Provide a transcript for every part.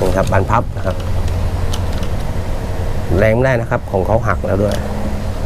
นี่ครับบานพับนะครับ แรงไม่ได้นะครับ ของเขาหักแล้วด้วย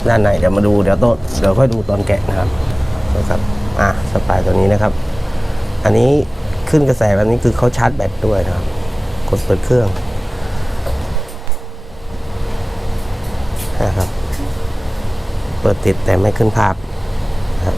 ด้านในเดี๋ยวมาดูเดี๋ยวต้นเดี๋ยวค่อยดูตอนแกะนะครับนะครับอะสปายตัวนี้นะครับ อันนี้ขึ้นกระแสแบบนี้คือเขาชาร์จแบตด้วยนะครับ กดเปิดเครื่องนะครับ เปิดติดแต่ไม่ขึ้นภาพนะครับ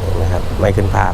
เห็นไหมครับไม่ขึ้นภาพ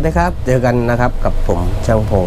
วัสดีครับ เจอกันนะครับกับผมช่างพง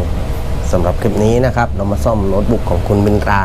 สำหรับคลิปนี้นะครับ เรามาซ่อมโน้ตบุ๊กของคุณบินตรา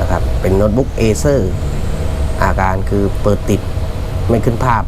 นะครับ เป็นโน้ตบุ๊กเอเซอร์อาการคือเปิดติดไม่ขึ้นภาพ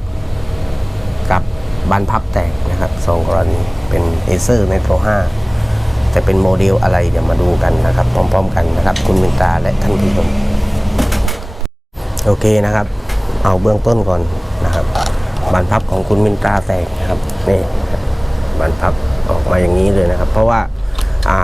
กับบานพับแตกนะครับสองกรณีเป็นเอเซอร์ในโ o 5แต่เป็นโมเดลอะไรเดี๋ยวมาดูกันนะครับ พร้อม ๆ กันนะครับ คุณบินตราและท่านผู้ชมโอเคนะครับ เอาเบื้องต้นก่อนนะครับบานพับของคุณมินตราแตกนะครับนี่ บบานพับออกมาอย่างนี้เลยนะครับ เพราะว่าอ่า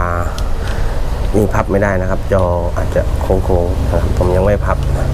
นี่พับไม่ได้นะครับ จออาจจะโค้งๆนะครับผมยังไม่พับนะ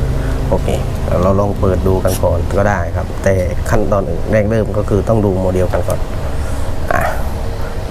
โอเค เราลองเปิดดูกันก่อนก็ได้ครับ แต่ขั้นตอนอื่นแรกเริ่มก็คือต้องดูโมเดลกันก่อนอะ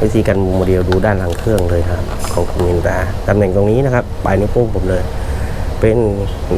วิธีการโมเดลดูด้านหลังเครื่องเลยครับ ของคุณมินตาตำแหน่งตรงนี้นะครับปลายนิ้วโป้งผมเลย เป็น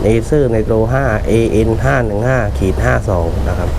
เอเซอร์ในโต5 AN 515ขีด52นะครับ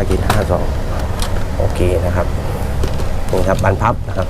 515ขีด52 โอเคนะครับนี่ครับบานพับนะครับ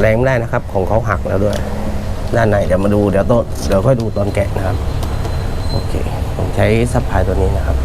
แรงไม่ได้นะครับ ของเขาหักแล้วด้วย ด้านในเดี๋ยวมาดูเดี๋ยวต้นเดี๋ยวค่อยดูตอนแกะนะครับ โอเค ผมใช้ซับพายตัวนี้นะครับ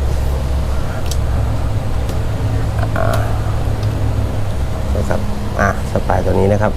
นะครับอะซับพายตัวนี้นะครับ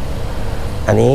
อันนี้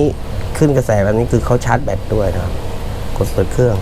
ขึ้นกระแสแบบนี้คือเขาชาร์จแบตด้วยนะครับ กดเปิดเครื่อง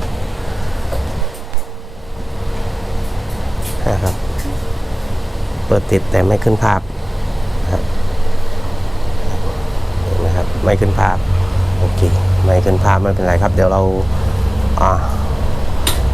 นะครับ เปิดติดแต่ไม่ขึ้นภาพนะครับไม่ขึ้นภาพโอเคไม่ขึ้นภาพไม่เป็นไรครับ เดี๋ยวเราอ่า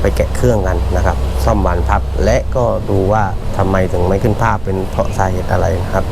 ไปแกะเครื่องกันนะครับ ซ่อมบานพับ และก็ดูว่าทำไมถึงไม่ขึ้นภาพเป็นเพราะสาเหตุอะไรนะครับ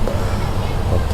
โอเค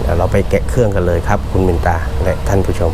เดี๋ยวเราไปแกะเครื่องกันเลยครับ คุณมินตาและท่านผู้ชม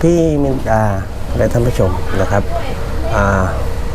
คุณพี่มินตาและท่านผู้ชมนะครับ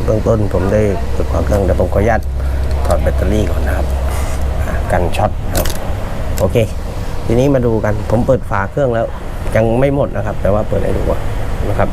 เบื้องต้นผมได้เปิดความเครื่องเดี๋ยวผมขออนุญาตถอดแบตเตอรี่ก่อนนะครับ กันช็อตครับโอเค ทีนี้มาดูกันผมเปิดฝาเครื่องแล้วยังไม่หมดนะครับ แต่ว่าเปิดให้ดูก่อนนะครับ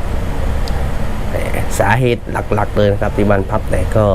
สาเหตุหลักๆเลยนะครับที่บันพับแต่ก็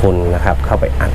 ฝุ่นนะครับ เข้าไปอัด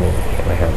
นี่เห็นไหมครับ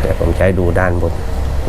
เดี๋ยวผมใช้ดูด้านบน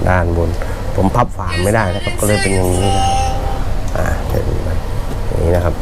ด้านบน ผมพับฝาไม่ได้นะครับก็เลยเป็นอย่างนี้นะครับ อ่าเห็นไหมนี้นะครับ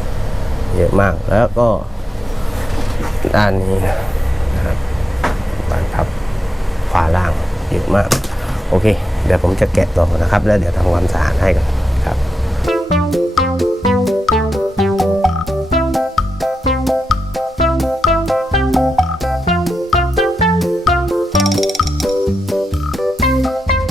เยอะมากแล้วก็ด้านนี้นะครับบานพับฝาล่างเยอะมาก โอเค เดี๋ยวผมจะแกะต่อนะครับ แล้วเดี๋ยวทำความสะอาดให้กัน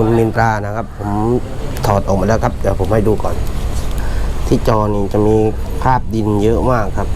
คุณมินตรานะครับ ผมถอดออกมาแล้วครับ เดี๋ยวผมให้ดูก่อน ที่จอนี่จะมีคราบดินเยอะมากครับ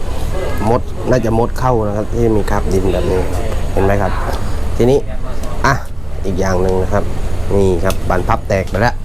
มดน่าจะมดเข้านะครับ ที่มีคราบดินแบบนี้เห็นไหมครับ ทีนี้อะอีกอย่างหนึ่งนะครับ นี่ครับบานพับแตกไปแล้ว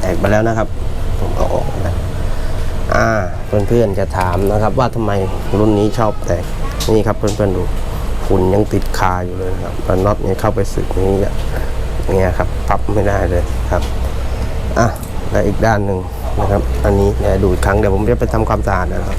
แตกไปแล้วนะครับผมเอาออกนะอ่าเพื่อนๆจะถามนะครับ ว่าทำไมรุ่นนี้ชอบแตกนี่ครับเพื่อนๆดูฝุ่นยังติดคาอยู่เลยนะครับแล้วน็อตเนี่ยเข้าไปสึกนี้ เนี่ยครับพับไม่ได้เลยครับอะและอีกด้านหนึ่งนะครับ อันนี้เดี๋ยวดูอีกครั้งเดี๋ยวผมจะไปทำความสะอาดนะครับ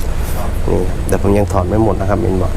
นี่เดี๋ยวผมยังถอดไม่หมดนะครับมินบอก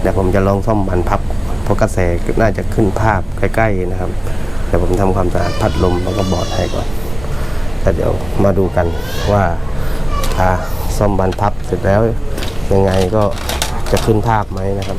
เดี๋ยวผมจะลองซ่อมบันพับเพราะกระแสน่าจะขึ้นภาพใกล้ๆนะครับเดี๋ยวผมทำความสะอาดพัดลมแล้วก็บอร์ดให้ก่อนแต่เดี๋ยวมาดูกันว่าอ่าซ่อมบานพับเสร็จแล้วยังไงก็จะขึ้นภาพไหมนะครับ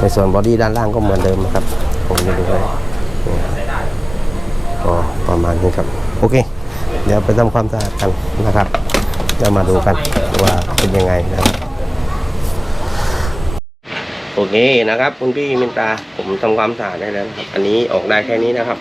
ในส่วนบอดี้ด้านล่างก็เหมือนเดิมนะครับ ผมจะดูให้ ประมาณนี้ครับ โอเค เดี๋ยวไปทำความสะอาดกันนะครับจะมาดูกันว่าเป็นยังไงนะครับโอเคนะครับ คุณพี่มินตาผมทำความสะอาดได้แล้วนะครับ อันนี้ออกได้แค่นี้นะครับ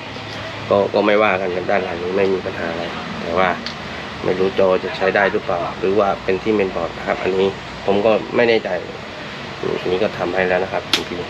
ก็ก็ไม่ว่ากันกับด้านหลังนี้ไม่มีปัญหาอะไรแต่ว่าไม่รู้จอจะใช้ได้หรือเปล่า หรือว่าเป็นที่เมนบอร์ดนะครับ อันนี้ผมก็ไม่แน่ใจอันนี้ก็ทำให้แล้วนะครับคุณพี่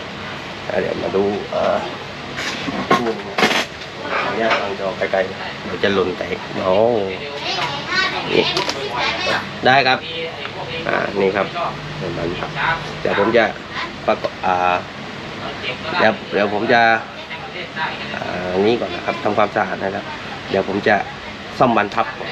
เดี๋ยวมาดูเอ่อ มุมขอนุญาตวางจอไกลๆเดี๋ยวจะหล่นแตกโอ้นี่ได้ครับ อ่า นี่ครับเป็นแบบนี้ครับ เดี๋ยวผมจะประกอบอ่าเดี๋ยวเดี๋ยวผมจะอ่านี้ก่อนนะครับทำความสะอาดนะครับ เดี๋ยวผมจะซ่อมบรรทับก่อน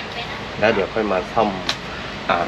แล้วเดี๋ยวค่อยมาซ่อมอ่า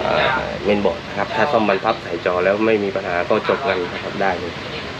อ่าเมนบอร์ดนะครับ ถ้าซ่อมบรรทับใส่จอแล้วไม่มีปัญหาก็จบกันนะครับได้เลย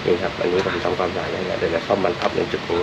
นี่ครับ อันนี้ผมทำความสะอาดแล้วเดี๋ยวจะซ่อมบรรทับในจุดนี้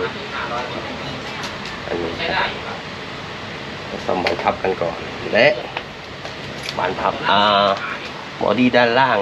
อันนี้ครับซ่อมบรรทับกันก่อน และบานพับอ่าบอดี้ด้านล่าง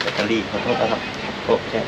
แบตเตอรี่ขอโทษนะครับโอ้ใช่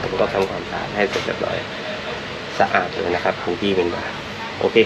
ผมก็ทำความสะอาดให้เสร็จเรียบร้อย สะอาดเลยนะครับคุณพี่เป็นบาโอเค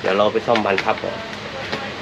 เดี๋ยวเราไปซ่อมบานพับก่อน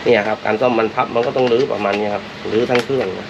เนี่ยครับ การซ่อมบานพับมันก็ต้องรื้อประมาณนี้ครับรื้อทั้งเครื่องนะ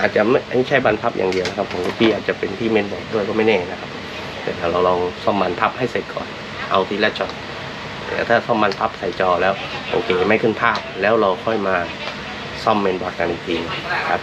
อาจจะไม่ไม่ใช่บานพับอย่างเดียวนะครับของคุณพี่อาจจะเป็นที่เมนบอร์ดด้วยก็ไม่แน่นะครับแต่เดี๋ยวเราลองซ่อมบานพับให้เสร็จก่อน เอาทีละช็อตแต่ถ้าซ่อมบานพับใส่จอแล้วโอเคไม่ขึ้นภาพแล้วเราค่อยมาซ่อมเมนบอร์ดกันอีกทีครับ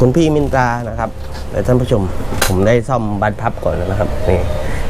คุณพี่มินตรานะครับและท่านผู้ชมผมได้ซ่อมบันพับก่อนแล้วนะครับนี่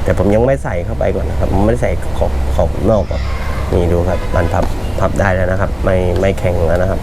แต่ผมยังไม่ใส่เข้าไปก่อนนะครับผมไม่ได้ใส่ขอบขอบนอกก่อนนี่ดูครับบันพับพับได้แล้วนะครับ ไม่ไม่แข็งแล้วนะครับ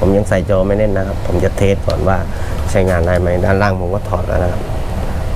ผมยังใส่จอไม่แน่นนะครับ ผมจะเทสก่อนว่าใช้งานได้ไหมด้านล่างผมก็ถอดแล้วนะครับ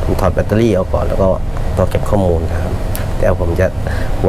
ผมถอดแบตเตอรี่ออกก่อนแล้วก็ตัวเก็บข้อมูลนะครับเดี๋ยวผมจะ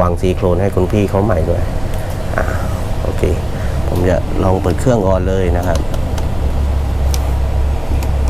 วางซีโครนให้คุณพี่เขาใหม่ด้วยอ่าโอเค ผมจะลองเปิดเครื่องก่อนเลยนะครับ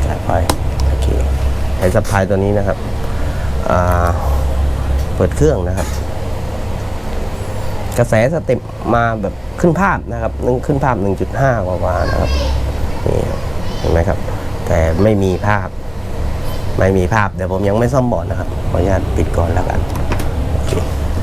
จ่ายไฟโอเคใช้สปายตัวนี้นะครับอ่าเปิดเครื่องนะครับ กระแสสเต็ปมาแบบ ขึ้นภาพนะครับนึ่งขึ้นภาพ 1.5 กว่าๆนะครับนี่เห็นไหมครับ แต่ไม่มีภาพ ไม่มีภาพเดี๋ยวผมยังไม่ซ่อมบอร์ดนะครับขออนุญาตปิดก่อนแล้วกันโอเค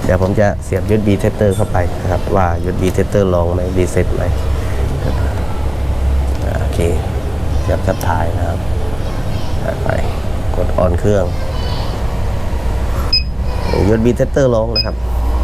เดี๋ยวผมจะเสียบ USB tester เข้าไปนะครับ ว่า USB tester ลองไหมรีเซ็ตไหมโอเคเสียบทับท้ายนะครับไปกดออนเครื่อง USB tester ลองนะครับ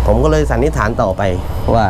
ผมก็เลยสันนิษฐานต่อไปว่า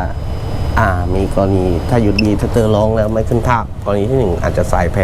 อ่ามีกรณีถ้า USB tester ลองแล้วไม่ขึ้นภาพกรณีที่หนึ่งอาจจะสายแพร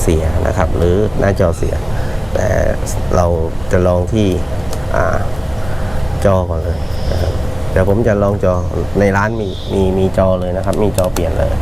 เสียนะครับ หรือหน้าจอเสีย แต่เราจะลองที่อ่าจอก่อนเลยนะครับเดี๋ยวผมจะลองจอในร้านมีมีมีจอเลยนะครับ มีจอเปลี่ยนเลย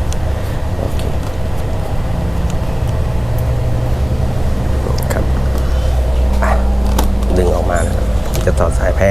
โอเคครับดึงออกมานะครับผมจะต่อสายแพร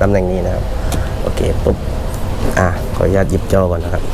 ตำแหน่งนี้นะครับ โอเคปุ๊บ อะขออนุญาตหยิบจอก่อนนะครับ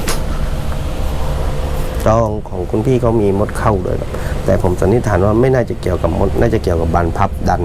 จอของคุณพี่เขามีมดเข้าด้วยครับแต่ผมสันนิษฐานว่าไม่น่าจะเกี่ยวกับมด น่าจะเกี่ยวกับบานพับดัน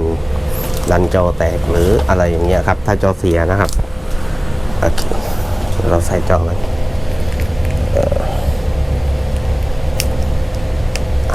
ดันจอแตกหรืออะไรอย่างเงี้ยครับ ถ้าจอเสียนะครับโอเคเราใส่จอกันเอ่ออ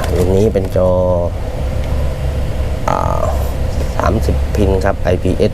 ะรุ่นนี้เป็นจออ30 พินครับ IPS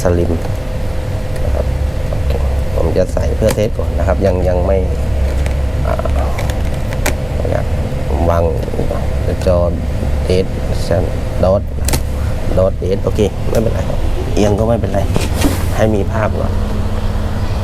Slim นะครับผมจะใส่เพื่อเทสก่อนนะครับ ยังยังไม่อ่าขออนุญาตผมวางจอเดสดอทดอทเดสโอเคไม่เป็นไรเอียงก็ไม่เป็นไร ให้มีภาพก่อน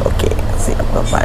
โอเค เสียบเข้าไป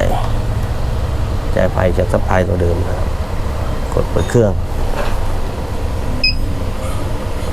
จ่ายไฟจากสปายตัวเดิมนะครับกดเปิดเครื่อง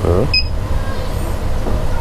หือ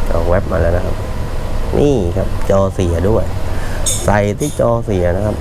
เอาเว็บมาแล้วนะครับ นี่ครับจอเสียด้วย ใส่ที่จอเสียนะครับ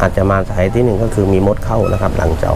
อาจจะมาสายที่หนึ่งก็คือมีมดเข้านะครับ หลังจอ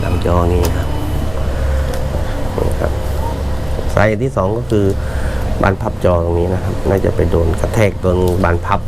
หลังจอนี้ครับนี่ครับสายที่สองก็คือบานพับจอตรงนี้นะครับ น่าจะไปโดนกระแทกโดนบานพับ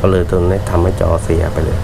ก็เลยจนได้ทำให้จอเสียไปเลย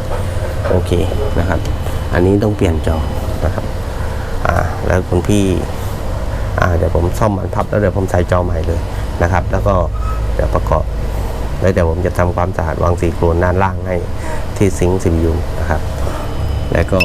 โอเคนะครับ อันนี้ต้องเปลี่ยนจอนะครับอ่าแล้วคุณพี่อ่าเดี๋ยวผมซ่อมบานพับแล้วเดี๋ยวผมใส่จอใหม่เลยนะครับ แล้วก็ เดี๋ยวประกอบ แล้วเดี๋ยวผมจะทำความสะอาดวางสีโครนด้านล่างให้ที่ซิงค์ซีพียูนะครับ แล้วก็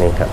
นี่ครับ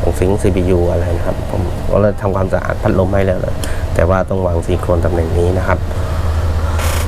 ของฟิง CPU อะไรนะครับ ผมก็เลยทำความสะอาดพัดลมให้แล้วเลยแต่ว่าต้องวางซีโครนตำแหน่งนี้นะครับ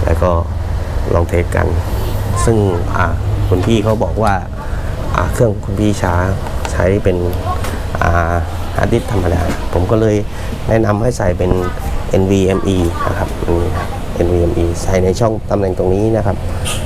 แล้วก็ลองเทสกัน ซึ่งอ่าคุณพี่เขาบอกว่าอ่าเครื่องคุณพี่ช้าใช้เป็นอ่าฮาร์ดดิสธรรมดา ผมก็เลยแนะนำให้ใส่เป็น NVMe นะครับอันนี้ครับ NVMe ใส่ในช่องตำแหน่งตรงนี้นะครับ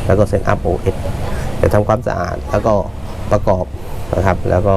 แล้วก็เซตอัพ OS จะทำความสะอาดแล้วก็ประกอบนะครับ แล้วก็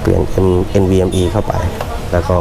เปลี่ยน N- NVMe เข้าไป แล้วก็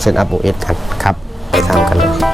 เซตอัพ OS กันครับ ไปทำกันเลย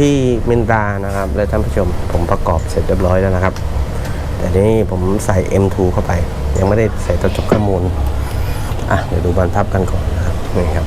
คุณพี่เมนตานะครับ และท่านผู้ชมผมประกอบเสร็จเรียบร้อยแล้วนะครับ แต่นี้ผมใส่ M2 เข้าไป ยังไม่ได้ใส่ตัวจบข้อมูลอะเดี๋ยวดูบานพับกันก่อนนะครับนี่ครับ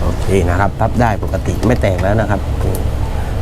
โอเคนะครับพับได้ปกติไม่แตกแล้วนะครับ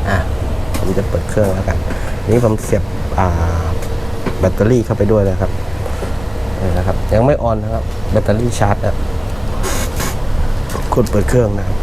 อะผมจะเปิดเครื่องแล้วกัน นี่ผมเสียบอ่าแบตเตอรี่เข้าไปด้วยนะครับนี่นะครับ ยังไม่ออนนะครับ แบตเตอรี่ชาร์จนะกดเปิดเครื่องนะครับ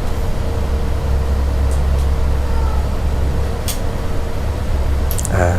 อ่า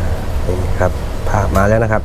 นี่ครับภาพมาแล้วนะครับ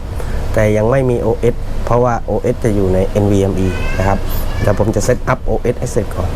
แต่ยังไม่มี OS เพราะว่า OS จะอยู่ใน NVMe นะครับเดี๋ยวผมจะเซตอัพ OS ให้เสร็จก่อน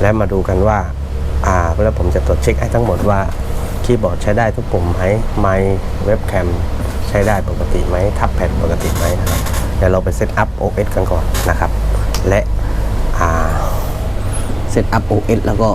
แล้วมาดูกันว่าอ่าแล้วผมจะตรวจเช็คให้ทั้งหมดว่าคีย์บอร์ดใช้ได้ทุกปุ่มไหมไมค์เว็บแคมใช้ได้ปกติไหมทับแพดปกติไหมนะครับเดี๋ยวเราไปเซตอัพ OS กันก่อนนะครับ และอ่าเซตอัพ OS แล้วก็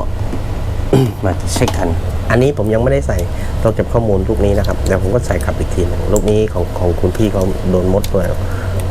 มาเช็คกัน อันนี้ผมยังไม่ได้ใส่ตัวเก็บข้อมูลลูกนี้นะครับเดี๋ยวผมก็ใส่กลับอีกทีหนึงลูกนี้ของของคุณพี่เขาโดนมดด้วย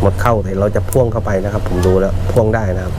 มดเข้าแต่เราจะพ่วงเข้าไปนะครับ ผมดูแล้วพ่วงได้นะครับ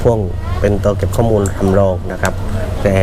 พ่วงเป็นตัวเก็บข้อมูลทำรองนะครับ แต่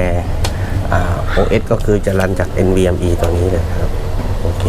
อ่า OS ก็คือจะรันจาก NVMe ตัวนี้เลยครับ โอเค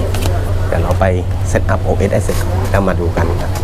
เดี๋ยวเราไปเซตอัพ OS ให้เสร็จก่อนแล้วมาดูกันนะครับ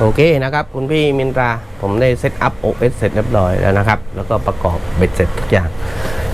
โอเคนะครับคุณพี่มินตราผมได้เซตอัพ OS เสร็จเรียบร้อยแล้วนะครับ แล้วก็ประกอบเบ็ดเสร็จทุกอย่าง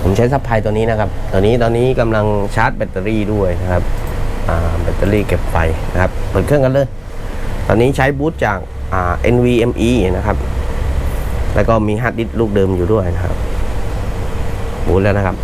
ผมใช้ซัพพลายตัวนี้นะครับตัวนี้ตอนนี้กำลังชาร์จแบตเตอรี่ด้วยนะครับแบตเตอรี่เก็บไฟนะครับเปิดเครื่องกันเลย ตอนนี้ใช้บูตจาก NVMe นะครับ แล้วก็มีฮาร์ดดิสก์ลูกเดิมอยู่ด้วยนะครับบูตแล้วนะครับ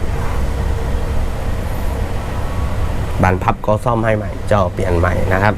บานพับก็ซ่อมให้ใหม่จอเปลี่ยนใหม่นะครับ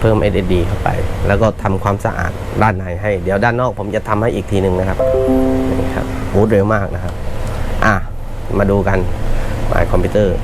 เพิ่ม SSD เข้าไป แล้วก็ทำความสะอาดด้านในให้ เดี๋ยวด้านนอกผมจะทำให้อีกทีหนึ่งนะครับนี่ครับบูตเร็วมากนะครับ อะ มาดูกันหมายคอมพิวเตอร์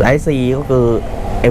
ไลท์ซีก็คือ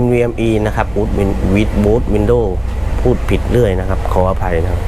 NVMe นะครับบูตวิดบูตวินโดว์พูดผิดเรื่อยนะครับ ขออภัยนะครับ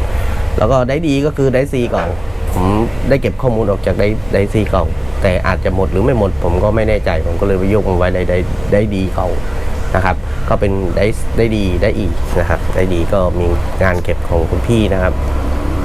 แล้วก็ได้ดีก็คือได้ซีเก่า ผมได้เก็บข้อมูลออกจากได้ได้ซีเก่า แต่อาจจะหมดหรือไม่หมดผมก็ไม่แน่ใจ ผมก็เลยไปยกมันไว้ได้ได้ได้ดีเก่านะครับ ก็เป็นได้ได้ดีได้อีกนะครับ ได้ดีก็มีงานเก็บของคุณพี่นะครับ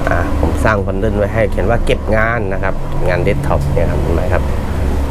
อ่าผมสร้างคอนเทนต์ไว้ให้ เขียนว่าเก็บงานนะครับ งานเดสก์ท็อปเนี่ยครับเห็นไหมครับ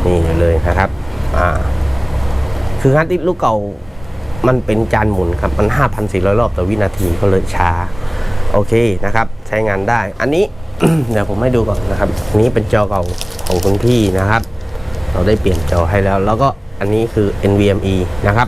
นี่เลยนะครับอ่าคือฮาร์ดดิสก์ลูกเก่ามันเป็นจานหมุนครับ มัน 5,400 รอบต่อวินาทีก็เลยช้า โอเคนะครับ ใช้งานได้ อันนี้ เดี๋ยวผมให้ดูก่อนนะครับอันนี้เป็นจอเก่าของคุณพี่นะครับ เราได้เปลี่ยนจอให้แล้ว แล้วก็อันนี้คือ NVMe นะครับ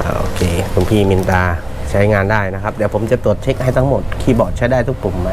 อโอเคคุณพี่มินตาใช้งานได้นะครับ เดี๋ยวผมจะตรวจเช็คให้ทั้งหมดคีย์บอร์ดใช้ได้ทุกปุ่มไหม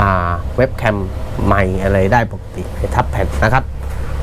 อ่าเว็บแคมใหม่อะไรได้ปกติทับแพดนะครับ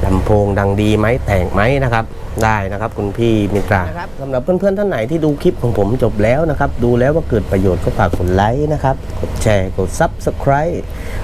ลำโพงดังดีไหมแต่งไหมนะครับ ได้นะครับคุณพี่มินตราครับสำหรับเพื่อนๆท่านไหนที่ดูคลิปของผมจบแล้วนะครับ ดูแล้วว่าเกิดประโยชน์ก็ฝากกดไลค์นะครับ กดแชร์กด Subscribe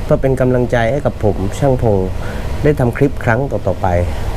เพื่อเป็นกำลังใจให้กับผมช่างพงได้ทำคลิปครั้งต่อๆไป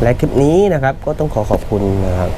และคลิปนี้นะครับก็ต้องขอขอบคุณนะครับ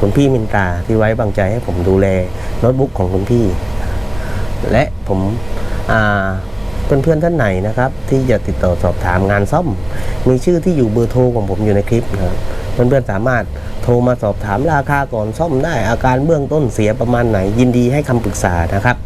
คุณพี่มินตราที่ไว้วางใจให้ผมดูแลโน้ตบุ๊กของคุณพี่ และผมอ่า เพื่อนๆท่านไหนนะครับ ที่จะติดต่อสอบถามงานซ่อม มีชื่อที่อยู่เบอร์โทรของผมอยู่ในคลิปนะครับเพื่อนๆสามารถโทรมาสอบถามราคาก่อนซ่อมได้อาการเบื้องต้นเสียประมาณไหน ยินดีให้คำปรึกษานะครับ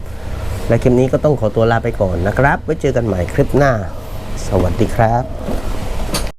และคลิปนี้ก็ต้องขอตัวลาไปก่อนนะครับ ไว้เจอกันใหม่คลิปหน้า สวัสดีครับ